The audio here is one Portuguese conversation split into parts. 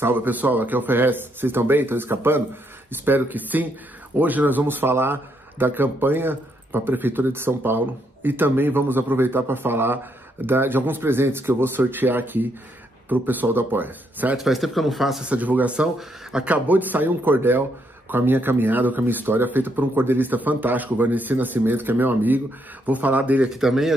Salve pessoal, aqui é o Ferrez. Vocês estão bem? Estão escapando? Espero que sim. Hoje nós vamos falar da campanha para a Prefeitura de São Paulo e também vamos aproveitar para falar da, de alguns presentes que eu vou sortear aqui para o pessoal do Apoia, certo? Faz tempo que eu não faço essa divulgação. Acabou de sair um cordel com a minha caminhada, com a minha história, feita por um cordelista fantástico, o Vanessa Nascimento, que é meu amigo. Vou falar dele aqui também. A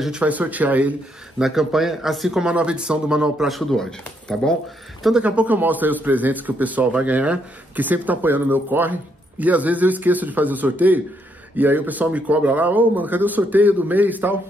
gente vai sortear ele na campanha, assim como a nova edição do Manual Prático do Ódio, tá bom? Então daqui a pouco eu mostro aí os presentes que o pessoal vai ganhar, que sempre tá apoiando o meu corre. E às vezes eu esqueço de fazer o sorteio, e aí o pessoal me cobra lá, ô oh, mano, cadê o sorteio do mês e tal?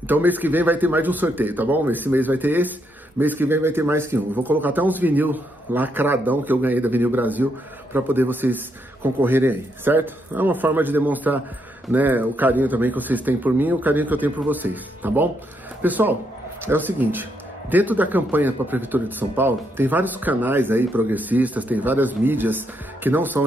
Então mês que vem vai ter mais um sorteio, tá bom? Esse mês vai ter esse. Mês que vem vai ter mais que um. vou colocar até uns vinil lacradão que eu ganhei da Vinil Brasil para poder vocês concorrerem aí, certo? É uma forma de demonstrar né, o carinho também que vocês têm por mim e o carinho que eu tenho por vocês, tá bom? Pessoal, é o seguinte, dentro da campanha para a Prefeitura de São Paulo, tem vários canais aí progressistas, tem várias mídias que não são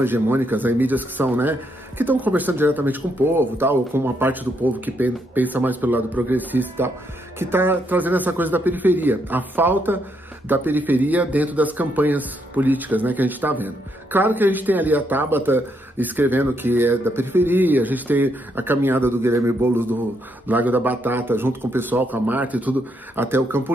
hegemônicas, aí mídias que são, né, que estão conversando diretamente com o povo, tal, ou com uma parte do povo que pensa mais pelo lado progressista e tal, que está trazendo essa coisa da periferia, a falta da periferia dentro das campanhas políticas, né, que a gente está vendo. Claro que a gente tem ali a Tabata escrevendo que é da periferia, a gente tem a caminhada do Guilherme Boulos do Lago da Batata, junto com o pessoal, com a Marta e tudo, até o Campo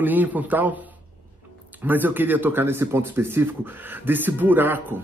Limpo e tal. Mas eu queria tocar nesse ponto específico desse buraco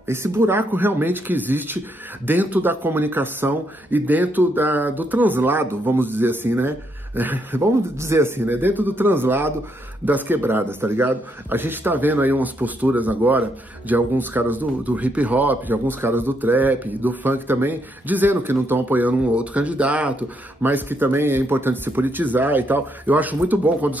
esse buraco realmente que existe dentro da comunicação e dentro da, do translado, vamos dizer assim, né? vamos dizer assim, né? Dentro do translado das quebradas, tá ligado? A gente tá vendo aí umas posturas agora de alguns caras do, do hip hop, de alguns caras do trap, do funk também, dizendo que não estão apoiando um outro candidato, mas que também é importante se politizar e tal. Eu acho muito bom quando os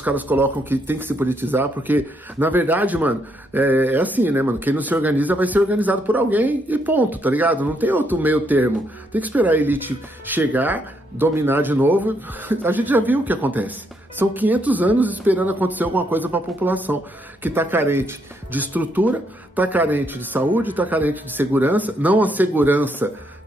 caras colocam que tem que se politizar, porque, na verdade, mano, é, é assim, né, mano? Quem não se organiza vai ser organizado por alguém e ponto, tá ligado? Não tem outro meio termo. Tem que esperar a elite chegar dominar de novo, a gente já viu o que acontece. São 500 anos esperando acontecer alguma coisa para a população que está carente de estrutura, está carente de saúde, está carente de segurança, não a segurança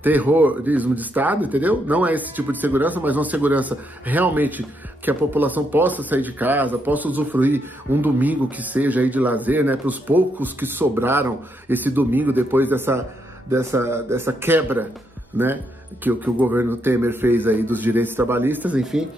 terrorismo de Estado, entendeu? Não é esse tipo de segurança, mas uma segurança realmente que a população possa sair de casa, possa usufruir um domingo que seja aí de lazer, né? Para os poucos que sobraram esse domingo depois dessa, dessa, dessa quebra né? Que, que o governo Temer fez aí dos direitos trabalhistas, enfim.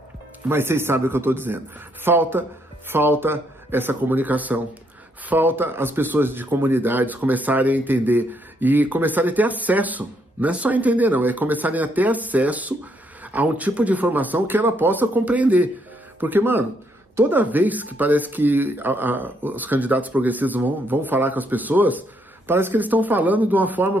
Mas vocês sabem o que eu estou dizendo. Falta, falta essa comunicação. Falta as pessoas de comunidades começarem a entender e começarem a ter acesso. Não é só entender, não, é começarem a ter acesso a um tipo de informação que ela possa compreender. Porque, mano, toda vez que parece que a, a, os candidatos progressistas vão, vão falar com as pessoas, parece que eles estão falando de uma forma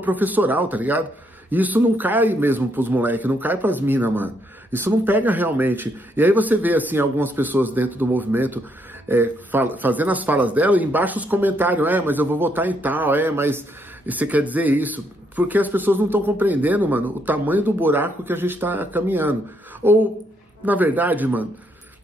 professoral, tá ligado? Isso não cai mesmo pros moleques, não cai pras minas, mano. Isso não pega realmente. E aí você vê, assim, algumas pessoas dentro do movimento é, fazendo as falas dela e embaixo os comentários, é, mas eu vou votar em tal, é, mas você quer dizer isso? Porque as pessoas não estão compreendendo, mano, o tamanho do buraco que a gente está caminhando. Ou, na verdade, mano,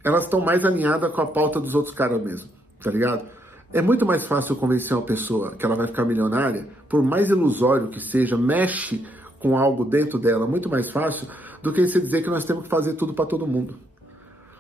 elas estão mais alinhadas com a pauta dos outros caras mesmo, tá ligado? É muito mais fácil convencer uma pessoa que ela vai ficar milionária, por mais ilusório que seja, mexe com algo dentro dela muito mais fácil do que você dizer que nós temos que fazer tudo para todo mundo.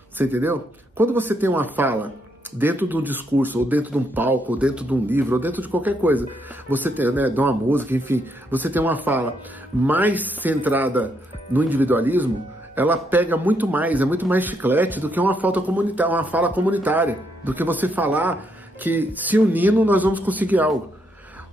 Você entendeu? Quando você tem uma fala dentro de um discurso, ou dentro de um palco, ou dentro de um livro, ou dentro de qualquer coisa, você tem, né, de uma música, enfim, você tem uma fala mais centrada no individualismo, ela pega muito mais, é muito mais chiclete do que uma falta comunitária, uma fala comunitária, do que você falar que se unindo nós vamos conseguir algo.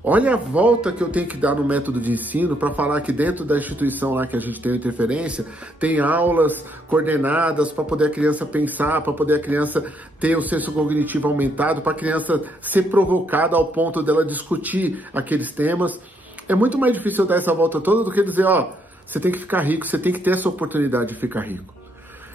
Olha a volta que eu tenho que dar no método de ensino para falar que dentro da instituição lá que a gente tem interferência, tem aulas coordenadas para poder a criança pensar, para poder a criança ter o senso cognitivo aumentado, para a criança ser provocada ao ponto dela discutir aqueles temas. É muito mais difícil dar essa volta toda do que dizer, ó, você tem que ficar rico, você tem que ter essa oportunidade de ficar rico.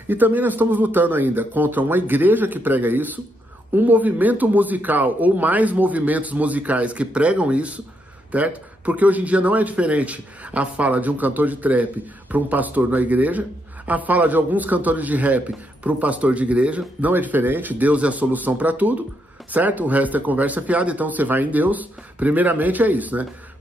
E também nós estamos lutando ainda contra uma igreja que prega isso, um movimento musical ou mais movimentos musicais que pregam isso, certo? Porque hoje em dia não é diferente a fala de um cantor de trap para um pastor na igreja, a fala de alguns cantores de rap para um pastor de igreja, não é diferente, Deus é a solução para tudo, certo? O resto é conversa fiada, então você vai em Deus. Primeiramente é isso, né?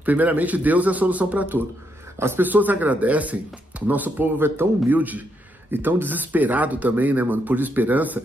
Primeiramente, Deus é a solução para tudo. As pessoas agradecem, o nosso povo é tão humilde e tão desesperado também, né, mano, por esperança,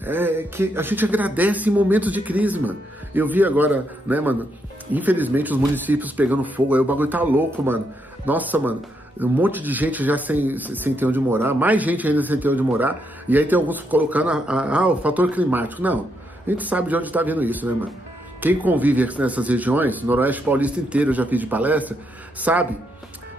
é, que a gente agradece em momentos de crise, mano. Eu vi agora, né, mano? Infelizmente os municípios pegando fogo aí, o bagulho tá louco, mano. Nossa, mano. Um monte de gente já sem, sem ter onde morar, mais gente ainda sem ter onde morar, e aí tem alguns colocando a, a, ah, o fator climático. Não, a gente sabe de onde está vindo isso, né, mano? Quem convive nessas regiões, Noroeste Paulista inteiro, eu já fiz de palestra, sabe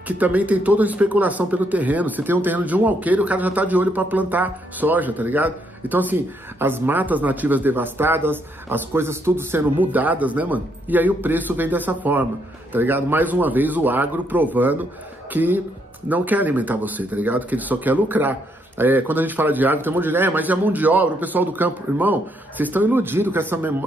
que também tem toda a especulação pelo terreno. Você tem um terreno de um alqueire, o cara já tá de olho para plantar soja, tá ligado? Então, assim, as matas nativas devastadas, as coisas tudo sendo mudadas, né, mano? E aí o preço vem dessa forma, tá ligado? Mais uma vez o agro provando que não quer alimentar você, tá ligado? Que ele só quer lucrar. É, quando a gente fala de agro, tem um monte de é, mas é a mão de obra, o pessoal do campo. Irmão, vocês estão iludidos com essa,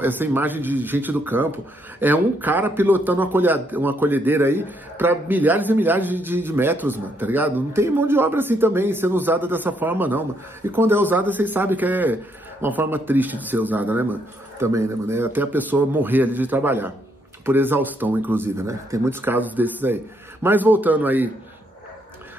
essa imagem de gente do campo. É um cara pilotando uma, colha, uma colhedeira aí para milhares e milhares de, de, de, metros, mano, tá ligado? Não tem mão de obra assim também, sendo usada dessa forma, não, mano. E quando é usada, vocês sabem que é uma forma triste de ser usada, né, mano? Também, né, mano? É até a pessoa morrer ali de trabalhar. Por exaustão, inclusive, né? Tem muitos casos desses aí. Mas voltando aí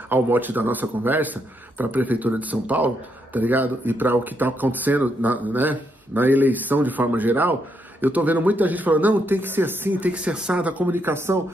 ao mote da nossa conversa, para a Prefeitura de São Paulo, tá ligado? E para o que está acontecendo na, né, na eleição de forma geral, eu tô vendo muita gente falando, não, tem que ser assim, tem que ser assado, a comunicação.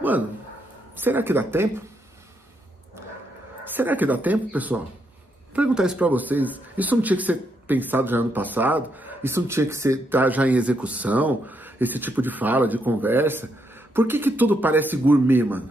Mano, será que dá tempo? Será que dá tempo, pessoal? Vou perguntar isso para vocês. Isso não tinha que ser pensado já ano passado? Isso não tinha que ser tá já em execução? Esse tipo de fala, de conversa? Por que que tudo parece gourmet, mano?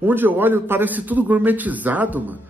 Onde eu olho, parece tudo gourmetizado, mano.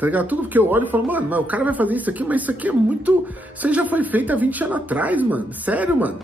Tá ligado? Tudo que eu olho e falo, mano, mas o cara vai fazer isso aqui, mas isso aqui é muito. Isso aí já foi feito há 20 anos atrás, mano. Sério, mano.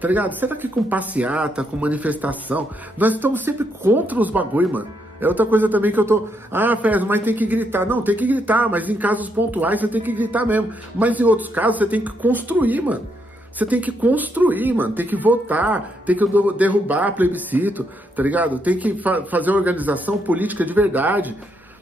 Tá ligado? Você tá aqui com passeata, com manifestação. Nós estamos sempre contra os bagulho, mano. É outra coisa também que eu tô. Ah, Fez, mas tem que gritar. Não, tem que gritar, mas em casos pontuais você tem que gritar mesmo. Mas em outros casos você tem que construir, mano. Você tem que construir, mano. Tem que votar, tem que derrubar plebiscito, tá ligado? Tem que fa fazer uma organização política de verdade.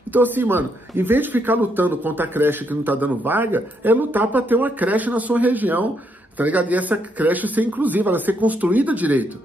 Então, assim, mano, em vez de ficar lutando contra a creche que não tá dando vaga, é lutar para ter uma creche na sua região, tá ligado? E essa creche ser inclusiva, ela ser construída direito,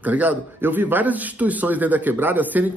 tá ligado? Eu vi várias instituições dentro da quebrada serem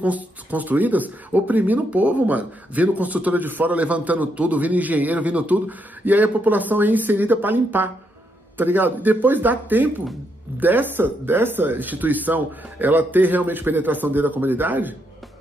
construídas oprimindo o povo, mano. Vindo construtora de fora levantando tudo, vindo engenheiro, vindo tudo, e aí a população é inserida para limpar, tá ligado? E depois dá tempo dessa, dessa instituição ela ter realmente penetração dentro da comunidade?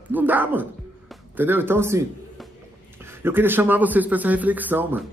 Não dá, mano. Entendeu? Então, assim, eu queria chamar vocês para essa reflexão, mano.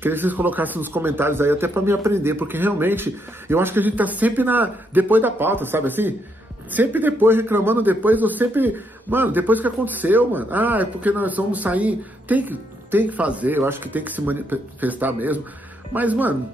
Queria que vocês colocassem nos comentários aí, até para me aprender, porque realmente eu acho que a gente tá sempre na depois da pauta, sabe assim? Sempre depois, reclamando depois, ou sempre, mano, depois que aconteceu, mano. Ah, é porque nós vamos sair. Tem que, tem que fazer, eu acho que tem que se manifestar mesmo. Mas, mano,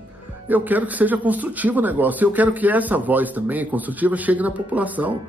eu quero que seja construtivo o negócio. Eu quero que essa voz também, construtiva, chegue na população,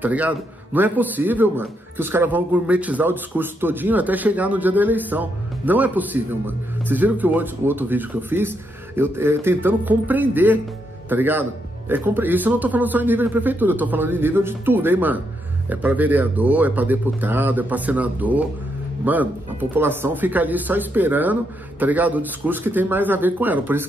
tá ligado? Não é possível, mano, que os caras vão gourmetizar o discurso todinho até chegar no dia da eleição. Não é possível, mano. Vocês viram que o outro, o outro vídeo que eu fiz, eu é, tentando compreender, tá ligado? É, isso eu não tô falando só em nível de prefeitura, eu tô falando em nível de tudo, hein, mano? É para vereador, é para deputado, é para senador. Mano, a população fica ali só esperando, tá ligado? O discurso que tem mais a ver com ela. Por isso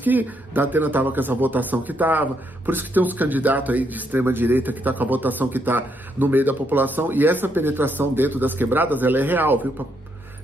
que Datena tava com essa votação que tava, por isso que tem uns candidatos aí de extrema direita que tá com a votação que tá no meio da população. E essa penetração dentro das quebradas, ela é real, viu,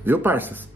viu parças?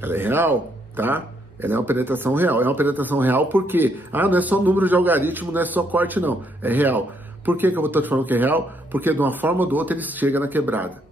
Ela é real, tá? Ela é uma penetração real. É uma penetração real porque, ah, não é só número de algoritmo, não é só corte, não. É real. Por que, que eu tô te falando que é real? Porque de uma forma ou de outra eles chegam na quebrada,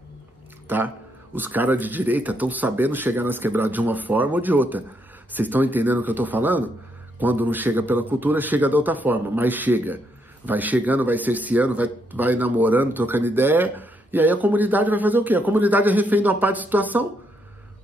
tá? Os caras de direita estão sabendo chegar nas quebradas de uma forma ou de outra. Vocês estão entendendo o que eu estou falando? Quando não chega pela cultura, chega da outra forma, mas chega. Vai chegando, vai cerceando, vai, vai namorando, trocando ideia, e aí a comunidade vai fazer o quê? A comunidade é refém de uma parte de situação,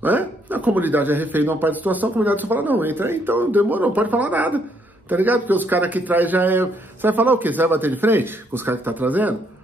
né? A comunidade é refém de uma parte de situação, a comunidade só fala, não, entra aí, então demorou, não pode falar nada, tá ligado? Porque os caras que traz já é... Você vai falar o quê? Você vai bater de frente com os caras que tá trazendo?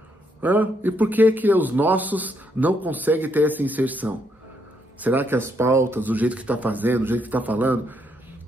E por que que os nossos não conseguem ter essa inserção? Será que as pautas, o jeito que está fazendo, o jeito que está falando,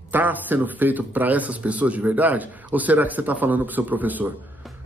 está sendo feito para essas pessoas de verdade? Ou será que você está falando para o seu professor?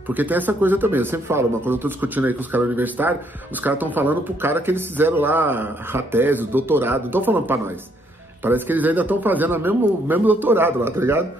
Porque tem essa coisa também, eu sempre falo, mas quando eu estou discutindo aí com os caras universitários, os caras estão falando pro cara que eles fizeram lá a tese, o doutorado, estão falando para nós. Parece que eles ainda estão fazendo o mesmo, mesmo doutorado lá, tá ligado?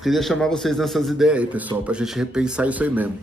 Queria chamar vocês nessas ideias aí, pessoal, pra gente repensar isso aí mesmo.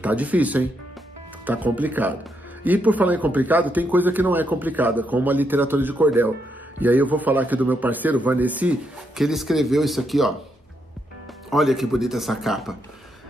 Tá difícil, hein? Tá complicado. E por falar em complicado, tem coisa que não é complicada, como a literatura de cordel. E aí eu vou falar aqui do meu parceiro, Vanessa, que ele escreveu isso aqui, ó. Olha que bonita essa capa.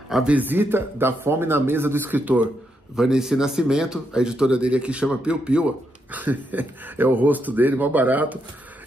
A Visita da Fome na Mesa do Escritor. Vanessa Nascimento, a editora dele aqui chama Piu Piu, é o rosto dele, mal barato.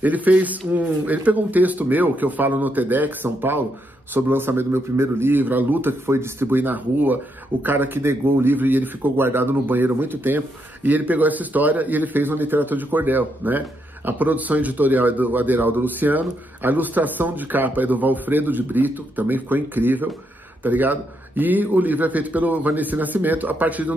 Ele fez um, ele pegou um texto meu que eu falo no TEDx São Paulo sobre o lançamento do meu primeiro livro, a luta que foi distribuir na rua, o cara que negou o livro e ele ficou guardado no banheiro muito tempo, e ele pegou essa história e ele fez uma literatura de cordel, né? A produção editorial é do Aderaldo Luciano, a ilustração de capa é do Valfredo de Brito, que também ficou incrível, tá ligado? E o livro é feito pelo Vanessa Nascimento a partir de um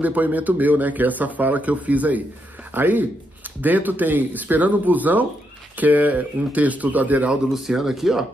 depoimento meu, né? Que é essa fala que eu fiz aí. Aí, dentro tem Esperando o Busão, que é um texto do Aderaldo Luciano aqui, ó,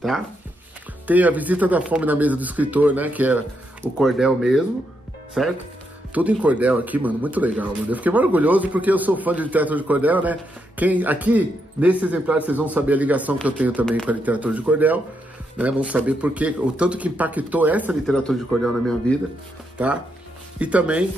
tá? Tem a Visita da Fome na Mesa do Escritor, né? Que é o cordel mesmo, certo? Tudo em cordel aqui, mano, muito legal, mano. Eu fiquei orgulhoso porque eu sou fã de literatura de cordel, né? Quem aqui, nesse exemplar, vocês vão saber a ligação que eu tenho também com a literatura de cordel, né? Vão saber porque, o tanto que impactou essa literatura de cordel na minha vida, tá? E também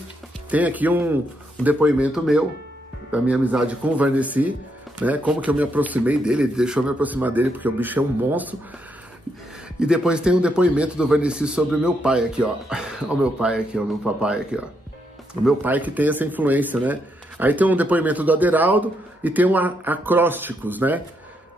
tem aqui um, um depoimento meu, da minha amizade com o Varnesi, né? Como que eu me aproximei dele, ele deixou eu me aproximar dele, porque o bicho é um monstro. E depois tem um depoimento do Vanessa sobre o meu pai aqui, ó. O meu pai aqui, o meu papai aqui, ó. O meu pai que tem essa influência, né? Aí tem um depoimento do Aderaldo e tem um acrósticos, né?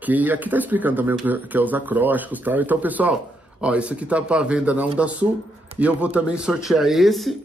Que aqui tá explicando também o que é os acrósticos e tal. Então, pessoal, ó, esse aqui tá para venda na Onda Sul. E eu vou também sortear esse,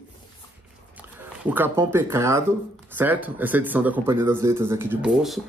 o Capão Pecado, certo? Essa edição da Companhia das Letras aqui de bolso.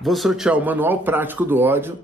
Vou sortear o Manual Prático do Ódio.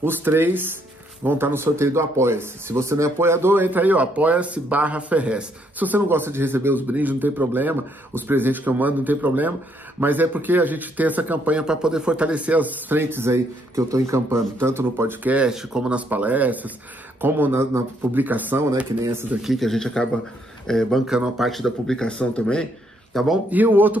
Os três vão estar no sorteio do Apoia-se. Se você não é apoiador, entra aí, apoia-se barra Ferrez. Se você não gosta de receber os brindes, não tem problema, os presentes que eu mando, não tem problema, mas é porque a gente tem essa campanha para poder fortalecer as frentes aí que eu estou encampando, tanto no podcast, como nas palestras, como na, na, publicação, né, que nem essa daqui, que a gente acaba é, bancando a parte da publicação também, tá bom? E o outro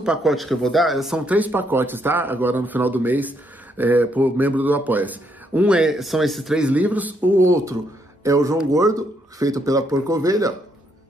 pacote que eu vou dar, são três pacotes, tá? Agora no final do mês, é, por membro do Apoia-se. Um é, são esses três livros, o outro é o João Gordo, feito pela Porco Ovelha.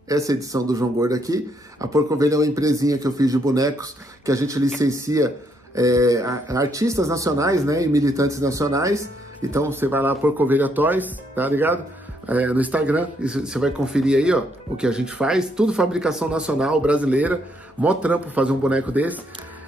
Essa edição do João Gordo aqui. A Porco Ovelha é uma empresinha que eu fiz de bonecos, que a gente licencia é, artistas nacionais né, e militantes nacionais. Então você vai lá, Porco Ovelha Toys, tá ligado? É, no Instagram, você vai conferir aí ó, o que a gente faz. Tudo fabricação nacional, brasileira. Mó trampo fazer um boneco desse.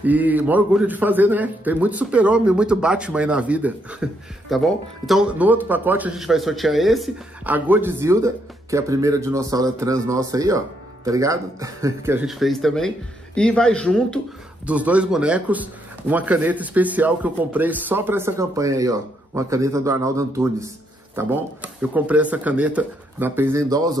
E maior orgulho de fazer, né? Tem muito super-homem, muito Batman aí na vida, tá bom? Então, no outro pacote a gente vai sortear esse, a Godzilda, que é a primeira dinossauro trans nossa aí, ó, tá ligado? que a gente fez também. E vai junto dos dois bonecos uma caneta especial que eu comprei só para essa campanha aí, ó. Uma caneta do Arnaldo Antunes, tá bom? Eu comprei essa caneta na Penzendolls,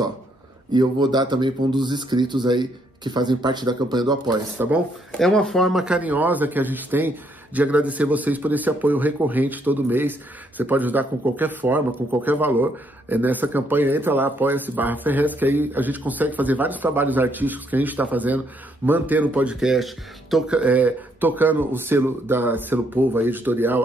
ó. E eu vou dar também para um dos inscritos aí que fazem parte da campanha do apoia tá bom? É uma forma carinhosa que a gente tem de agradecer vocês por esse apoio recorrente todo mês. Você pode ajudar com qualquer forma, com qualquer valor. É nessa campanha, entra lá, apoia-se barra Ferrez, que aí a gente consegue fazer vários trabalhos artísticos que a gente está fazendo, mantendo o podcast, toca, é, tocando o selo da Selo Povo, aí, editorial,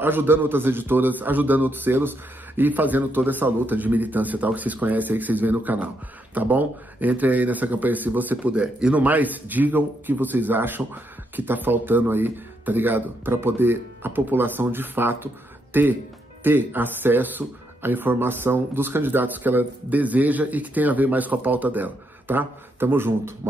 ajudando outras editoras, ajudando outros selos e fazendo toda essa luta de militância e tal que vocês conhecem aí, que vocês veem no canal, tá bom? Entre aí nessa campanha se você puder. E no mais, digam o que vocês acham que tá faltando aí, tá ligado? Para poder a população de fato ter, ter acesso à informação dos candidatos que ela deseja e que tem a ver mais com a pauta dela, tá? Tamo junto, um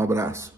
abraço.